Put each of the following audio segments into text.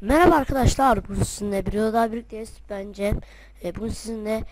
Merhaba arkadaşlar, bugün sizinle bir video daha birlikteyiz bence. E, bugün sizinle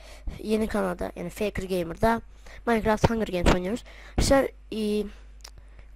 yeni kanalda yani Faker Gamer'da Minecraft Hunger Games oynuyoruz. İşte e,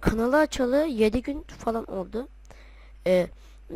kanalı açalı 7 gün falan oldu. E,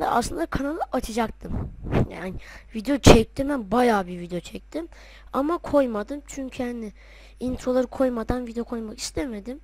aslında kanalı açacaktım. Yani video çektim ben bayağı bir video çektim. Ama koymadım çünkü hani introları koymadan video koymak istemedim.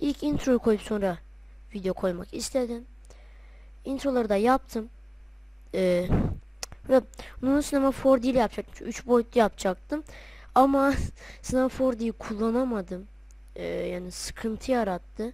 İlk introyu koyup sonra video koymak istedim. Introları da yaptım. Ee, ve bunu sinema 4D ile yapacaktım. 3 boyutlu yapacaktım. Ama sinema 4D'yi kullanamadım. Ee, yani sıkıntı yarattı.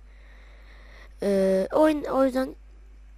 Ee, oyun o yüzden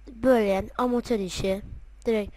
böyle yani amatör işi direkt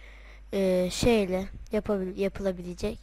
e, şeyle yapabil yapılabilecek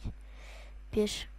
bir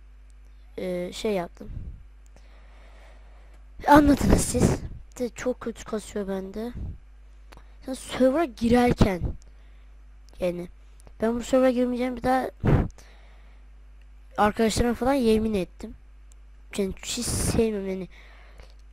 e, şey yaptım. Anladınız siz. De çok kötü kasıyor bende. Sen server'a girerken yani ben bu server'a girmeyeceğim bir daha arkadaşlarıma falan yemin ettim. Yani hiç sevmiyorum yani.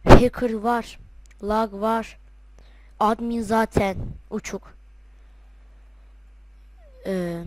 Hacker var. Lag var. Admin zaten uçuk. Ee,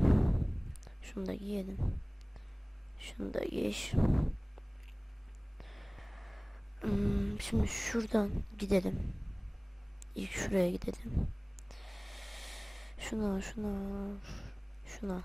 şunu da giyelim. Şunu da giy. Hmm, şimdi şuradan gidelim. İlk şuraya gidelim. Şuna şuna şuna.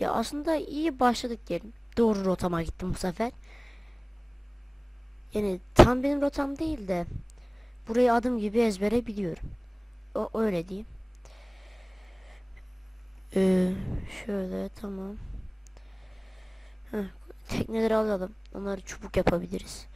Ya aslında iyi başladık diyelim. Doğru rotama gittim bu sefer. Yani tam benim rotam değil de burayı adım gibi ezbere biliyorum. O öyle diyeyim. Ee, şöyle tamam. Heh, tekneleri alalım. Onları çubuk yapabiliriz.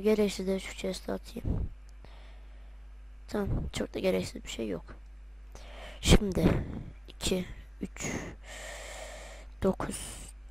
Gereksiz de şu chest'e atayım. Tamam çok da gereksiz bir şey yok. Şimdi 2 3 9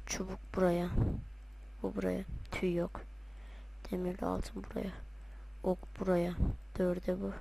çubuk buraya. Bu buraya. Tüy yok. Demirli altın buraya. Ok buraya. Dörde bu.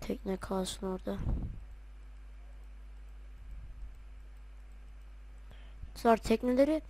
Tekne kalsın orada. Sonra tekneleri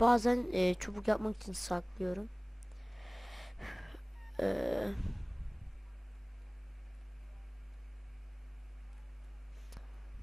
bazen e, çubuk yapmak için saklıyorum. Eee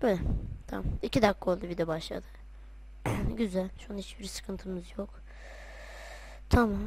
Böyle. Tamam. 2 dakika oldu video başladı. Güzel. Şu an hiçbir sıkıntımız yok. Tamam.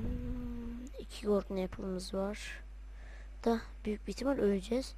İki Gordon Apple'ımız var. Da büyük bir ihtimal öleceğiz.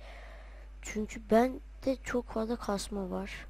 Çünkü ben de çok fazla kasma var.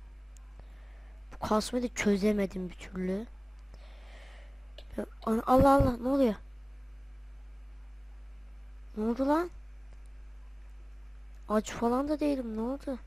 Bu kasmayı da çözemedim bir türlü. Allah Allah ne oluyor? Ne oldu lan? Aç falan da değilim ne oldu?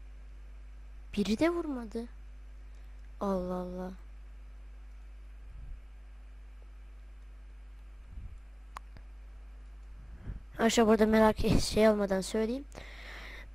Biri de vurmadı. Allah Allah. Aşağı burada merak et- şey olmadan söyleyeyim.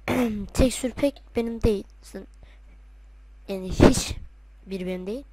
Tekstür pek benim değil. Yani hiç bir benim değil.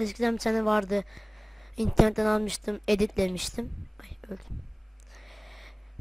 Eskiden bir tane vardı. İnternetten almıştım, editlemiştim. Ay öldüm.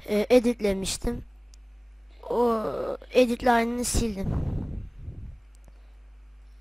Ee, editlemiştim. O editle halini sildim.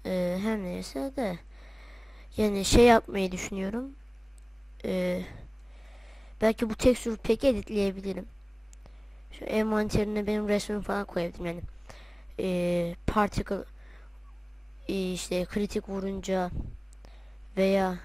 Ee, her neyse de yani şey yapmayı düşünüyorum. Ee, belki bu tekstürü pek editleyebilirim. Şu envanterine benim resmimi falan koyabilirim yani. Ee, particle ee, işte kritik vurunca veya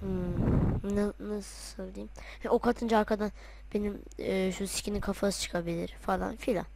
hmm, na- nasıl söyleyeyim Ha, ok arkadan benim e, şu skinin kafası çıkabilir falan filan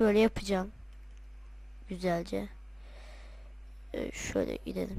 böyle yapacağım güzelce ee, şöyle gidelim.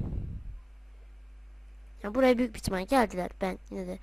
Ya buraya büyük bir ihtimal geldiler. Ben yine de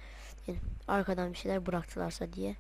yani arkadan bir şeyler bıraktılarsa diye.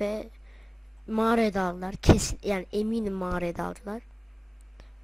Ve mağaraya daldılar. Kesin yani eminim mağaraya daldılar.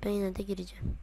Ben yine de gireceğim.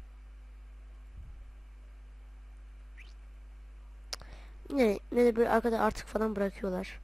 Yine, yine de böyle arkada artık falan bırakıyorlar.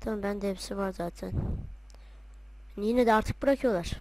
Tamam bende hepsi var zaten. Yine de artık bırakıyorlar.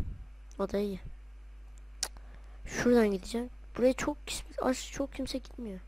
O da iyi. Şuradan gideceğim. Buraya çok aç çok kimse gitmiyor.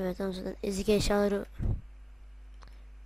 Evet zaten ezik eşyaları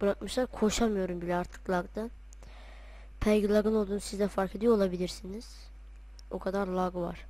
bırakmışlar. Koşamıyorum bile artık lagdan. Peggy lag'ın olduğunu siz de fark ediyor olabilirsiniz. O kadar lag var.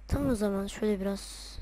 Tamam o zaman şöyle biraz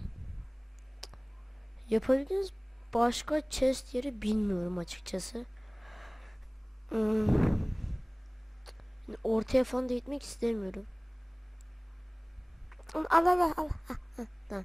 yapabildiğiniz başka chest yeri bilmiyorum açıkçası. Hmm. Ortaya falan da gitmek istemiyorum. Al al al al. Ha, ha, tamam.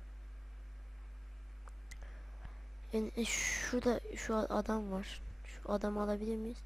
Yani e, şurada şu adam var. Şu adamı alabilir miyiz?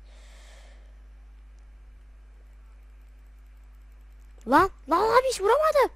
Lan lan abi hiç vuramadım.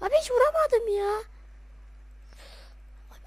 Abi hiç vuramadım ya.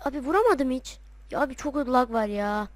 Abi vuramadım hiç. Ya abi çok lag var ya.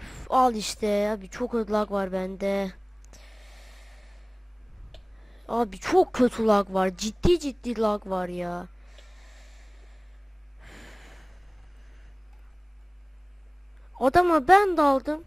Üf, al işte abi çok lag var bende. Abi çok kötü lag var. Ciddi ciddi lag var ya. Adama ben daldım.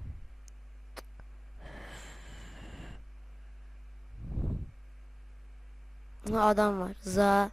Ha, adam var. Za.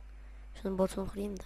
Şunun botunu kırayım da.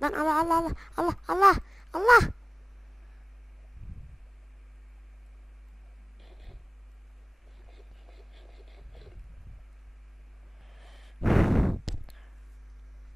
Lan Allah Allah Allah Allah Allah Allah.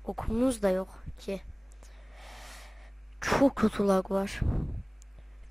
Okumuz da yok ki. Çok kötü lag var.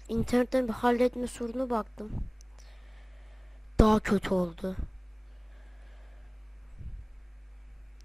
İnternetten bir halletme sorunu baktım. Daha kötü oldu.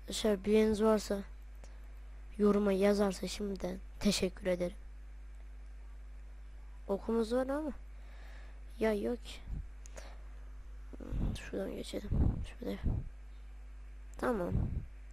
Arkadaşlar biriniz varsa yoruma yazarsa şimdiden teşekkür ederim. Okumuz var ama ya yok. Şuradan geçelim. Şöyle. Tamam.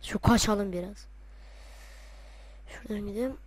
Şu kaçalım biraz. Şuradan gidelim.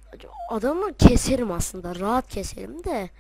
Adamı keserim aslında. Rahat keserim de.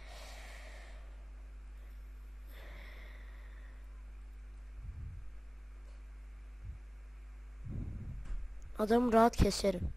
Adamı rahat keserim.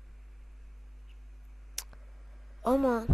Ama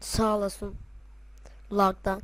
sağ olasın lagdan.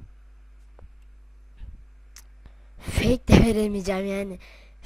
Fake de veremeyeceğim yani.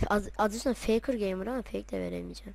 Adı, adı üstüne faker gamer ama fake de veremeyeceğim.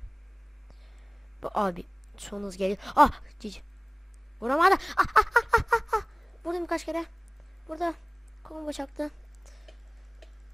Abi son hız geliyor. Ah cici. Vuramadı. Ah, ah, ah, ah, ah, ah. Vurdum kaç kere. Burada combo çaktı.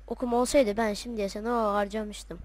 Okum olsaydı ben şimdiye sen o harcamıştım.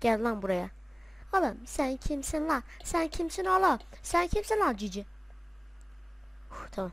Gel lan buraya. Oğlum sen kimsin lan? Sen kimsin oğlum? Sen kimsin lan cici? Uf, tamam.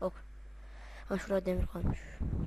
Ok. Ha şurada demir kalmış.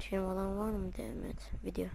Şey olan var mı demet video.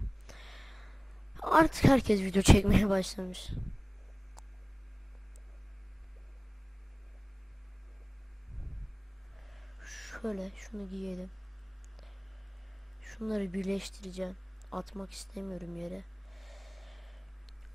Artık herkes video çekmeye başlamış. Şöyle şunu giyelim. Şunları birleştireceğim. Atmak istemiyorum yere.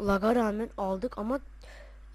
Laga rağmen aldık ama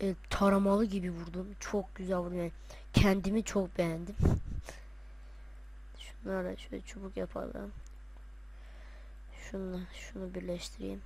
e, taramalı gibi vurdum. Çok güzel vurdum yani. Kendimi çok beğendim. Şunlarla şöyle çubuk yapalım. Şunla şunu birleştireyim.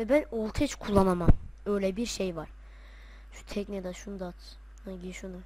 Ve ben olta hiç kullanamam. Öyle bir şey var. Şu teknede şunu da at. Ha, şunu.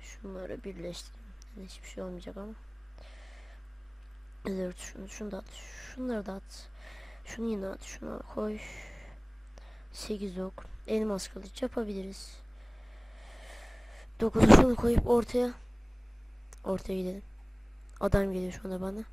Şunları birleştireyim. Yani hiçbir şey olmayacak ama. Evet şunu, şunu da at. Şunları da at. Şunu yine at. Şuna koy. 8 ok. Elmas kılıç yapabiliriz. 9'u şunu koyup ortaya. Ortaya gidelim. Adam geliyor şu anda bana.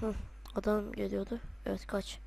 Hı, adam geliyordu. Evet kaç.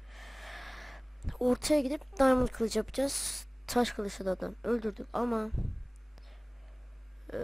Ortaya gidip diamond kılıç yapacağız. Taş kılıçla da adam öldürdük ama eee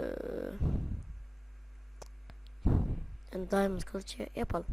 yani diamond kılıç yapalım.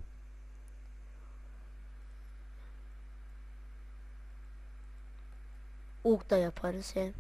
Ok da yaparız hem.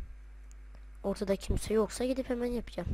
Ortada kimse yoksa gidip hemen yapacağım.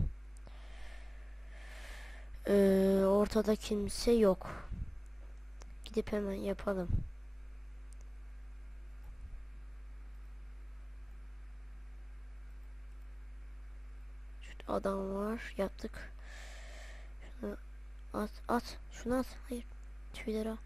Ee, ortada kimse yok. Gidip hemen yapalım. Şurada adam var. Yaptık. Şunu at at. Şunu at. Hayır. Tüyleri al.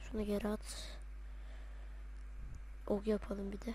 Şunu geri at. Ok yapalım bir de.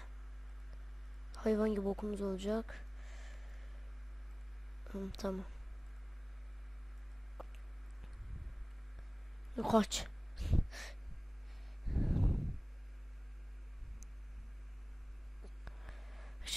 Hayvan gibi okumuz olacak. Hı, tamam. Kaç.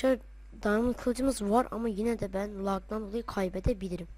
Arkadaşlar diamond kılıcımız var ama yine de ben lagdan dolayı kaybedebilirim.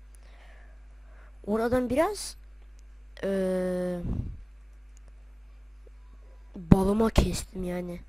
Oradan biraz ee, balıma kestim yani.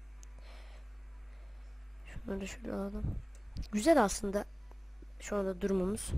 Şunları da şöyle alalım. Güzel aslında şu anda durumumuz.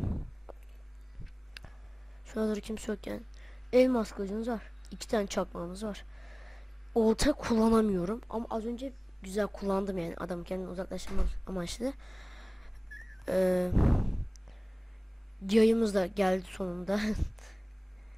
Şu anda kimse yokken elmas kılıcımız var. İki tane çakmağımız var. Olta kullanamıyorum ama az önce güzel kullandım yani adam kendini uzaklaştırmak amaçlı. Ee, yayımız da geldi sonunda.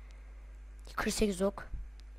48 ok.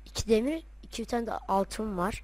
2 demir, 2 tane de altın var.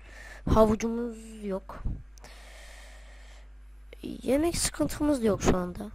Havucumuz yok. Yemek sıkıntımız da yok şu anda.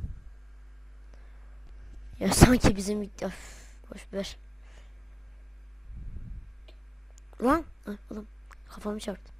Ya sanki bizim Öf, boş ver. Lan oğlum kafamı çarptı.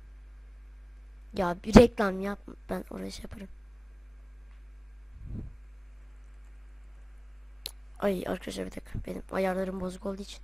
Ya bir reklam yap ben oraya şey yaparım. Ay arkadaşlar bir dakika benim ayarlarım bozuk olduğu için.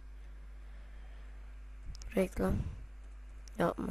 Reklam yapma.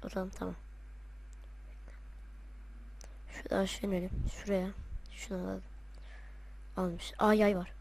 Tamam tamam. Şurada aşağı inelim. Şuraya. Şunu alalım. Almış. Aa yay var.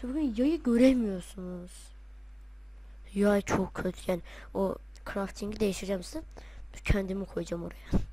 Şu bugün yayı göremiyorsunuz. Yay çok kötü yani. O crafting'i değiştireceğim size. Kendimi koyacağım oraya.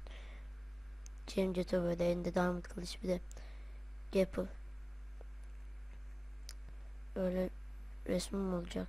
Cem Ceto böyle elinde diamond kılıç bir de Gapple. Öyle resmim olacak.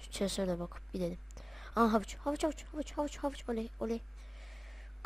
Şu chest'e bakıp gidelim. Aa havuç, havuç, havuç, havuç, havuç, havuç, oley, oley.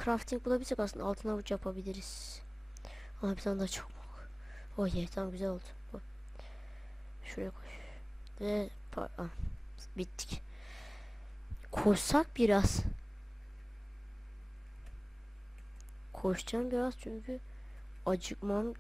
Crafting bulabilirsek aslında altın havuç yapabiliriz. Aa bir tane daha çok Oh yeah, tamam güzel oldu. Bu. Şuraya koy. Ve pa- ah, bittik. Koşsak biraz. Koşacağım biraz çünkü acıkmam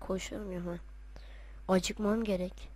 koşamıyorum. Acıkmam gerek.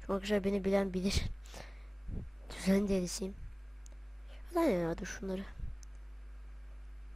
Şu arkadaşlar beni bilen bilir. Düzen delisiyim. Neden ya dur şunları.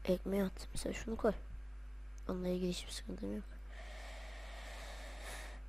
Ekmeğe at. Mesela şunu koy. Onunla ilgili hiçbir sıkıntım yok.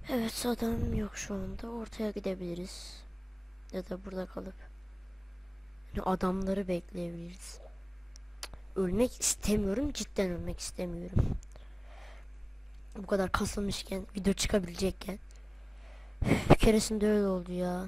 Evet adam yok şu anda. Ortaya gidebiliriz. Ya da burada kalıp yani adamları bekleyebiliriz. Ölmek istemiyorum. Cidden ölmek istemiyorum. Bu kadar kasılmışken, video çıkabilecekken. Bir keresinde öyle oldu ya.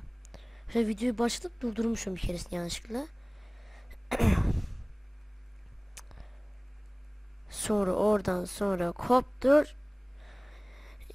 Şöyle videoyu başlatıp durdurmuşum bir keresinde yanlışlıkla. sonra oradan sonra koptur.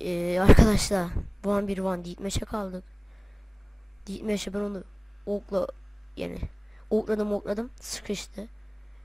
Ee, arkadaşlar an bir van Dietmeş'e kaldık. Dietmeş'e ben onu okla yani okladım okladım sıkıştı.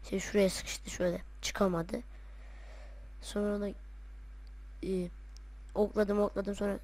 Şey şuraya sıkıştı şöyle çıkamadı. Sonra ona e, okladım okladım sonra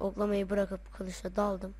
oklamayı bırakıp kılıçla daldım.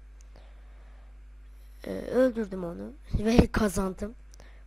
Ee, öldürdüm onu ve kazandım.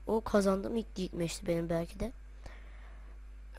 O kazandım ilk gitmişti benim belki de.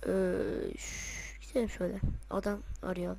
Ee, gidelim şöyle. Adam arayalım.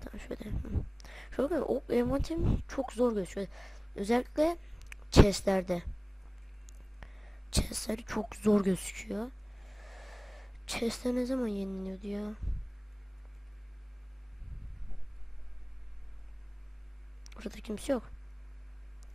Tamam şöyle. Şöyle o envanterim çok zor gözüküyor. Özellikle chestlerde. Chestler çok zor gözüküyor. Chestler ne zaman yeniliyordu ya? Burada kimse yok.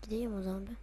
Gideyim o zaman ben.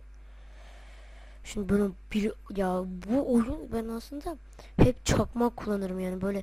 Şimdi böyle bir ya bu oyun ben aslında hep çakmak kullanırım yani böyle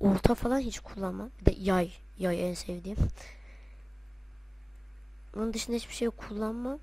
orta falan hiç kullanmam. Bir de yay, yay en sevdiğim. Onun dışında hiçbir şey kullanmam.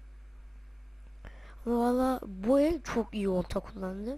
Valla bu el çok iyi olta kullandı.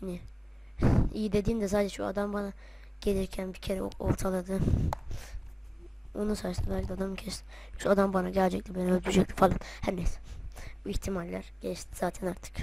Hani iyi dediğimde sadece şu adam bana gelirken bir kere ortaladı. Onu sayesinde belki adamı kesti. Şu adam bana gelecekti beni öldürecekti falan. Her neyse. Bu ihtimaller geçti zaten artık.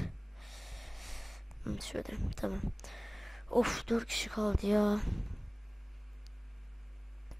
Şöyle tamam. Of dört kişi kaldı ya.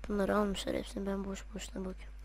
Bunları almışlar hepsini ben boş boşuna bakıyorum.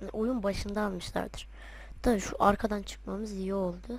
Yani oyun başında almışlardır. Da şu arkadan çıkmamız iyi oldu.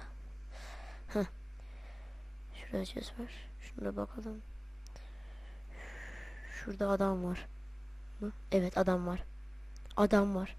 Chest var. Şuna bakalım. Şurada adam var. mı? Evet adam var. Adam var.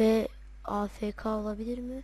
Ve AFK olabilir mi?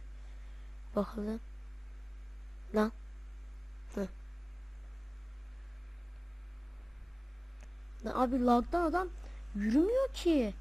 Bakalım. Lan. Hı. Abi lagdan adam yürümüyor ki.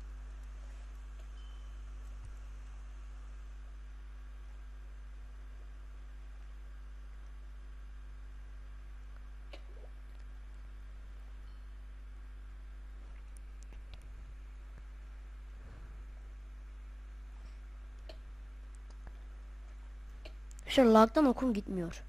Şu lagdan okum gitmiyor.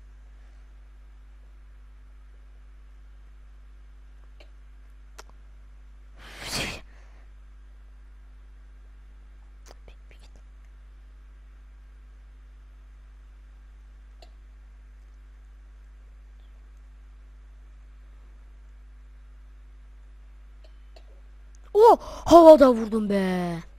Oh havada vurdum be.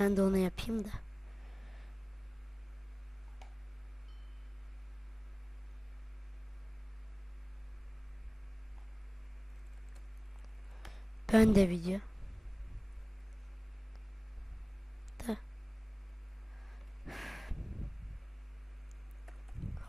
Ben de onu yapayım da. Ben de video. Da.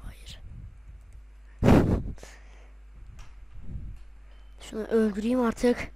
Hayır. Şunu öldüreyim artık.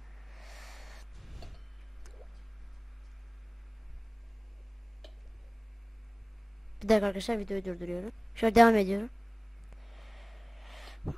Dakika arkadaşlar videoyu durduruyorum. Şöyle devam ediyorum.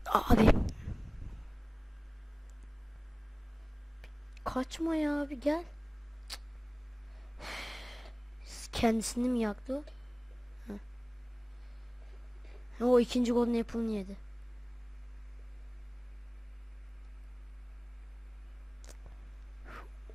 Abi. Kaçma ya bir gel. Kendisini mi yaktı o? İkinci golden apple'ını yedi.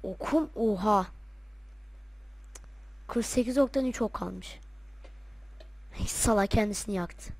Okum oha. 48 oktan 3 ok kalmış. Sala kendisini yaktı.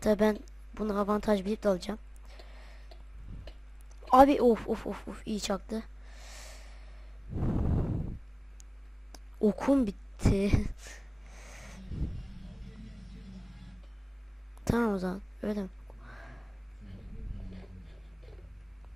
Tabi ben bunu avantaj bilip de alacağım. Abi of of of of iyi çaktı. Okum bitti. tamam o zaman öyle mi?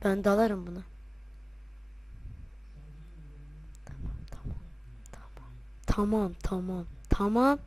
Ben dalarım buna. Tamam tamam tamam tamam tamam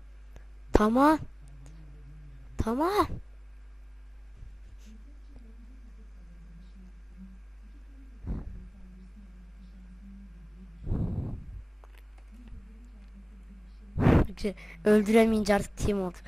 Güzel. Öldüremeyince artık team olduk.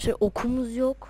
Şey okumuz yok.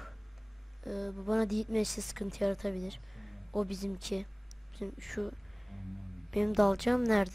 Ee, bu bana diğitmesi sıkıntı yaratabilir. O bizimki. Bizim şu benim dalacağım nerede?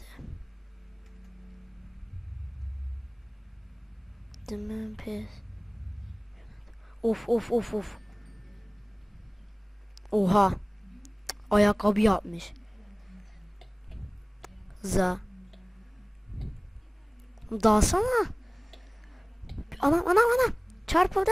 Demem pes. Of of of of. Oha. Ayakkabı yapmış. Za. Dalsana. Anam anam anam. Çarpıldı.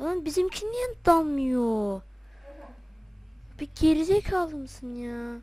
Lan bizimki niye dalmıyor? Bir gerizekalı mısın ya?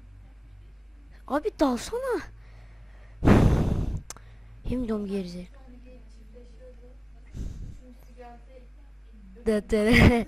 Abi dalsana. Hem diyorum gerizekalı. Dıtırı.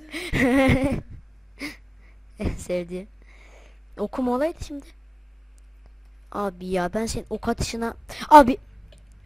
En sevdiğim. Okuma olaydı şimdi. Abi ya ben senin ok atışına... Abi.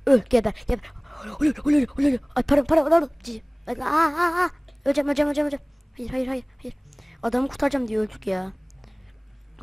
Öl geber geber. Ölür ölür ölür. Ay para para para. Aa, aa, aa. Öleceğim öleceğim öleceğim öleceğim. Hayır hayır hayır hayır. Adamı kurtaracağım diye öldük ya.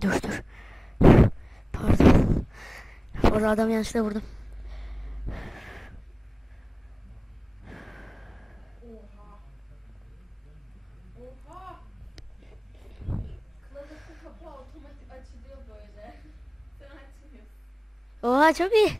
Dur dur. Pardon. Orada adam yanlışlıkla vurdum. Oha çok iyi.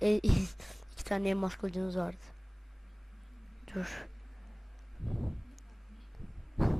E, iki tane elmas kılıcınız vardı. Dur.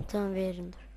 Tamam veririm dur.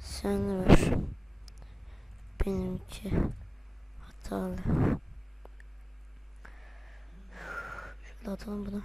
Sen ver. Benimki hatalı. Şöyle atalım bunu.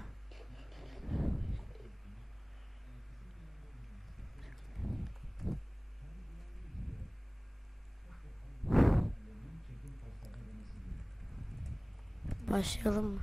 Başlayalım mı?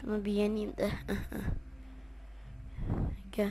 Şunu bir yeneyim de. Gel.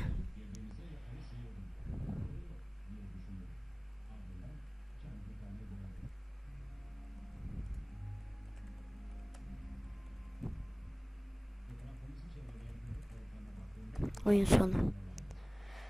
Oyun sonu.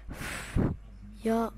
Üf, Ya.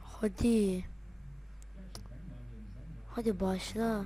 Hadi. Hadi başla.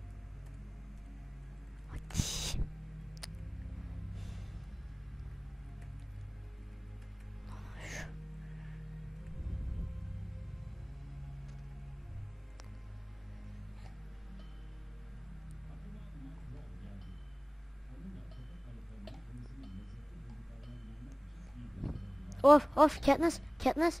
Of of Katniss Katniss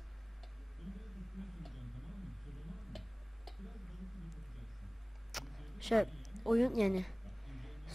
Şey oyun yani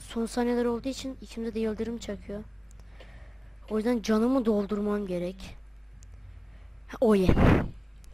son saniyeler olduğu için içimde de yıldırım çakıyor. O yüzden canımı doldurmam gerek. Oye.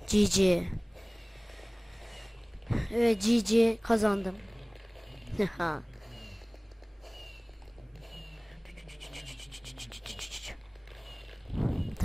GG. Evet GG kazandım.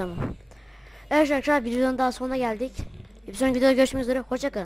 Tamam. Evet arkadaşlar videonun daha sonuna geldik. Bir sonraki videoda görüşmek üzere. Hoşçakalın.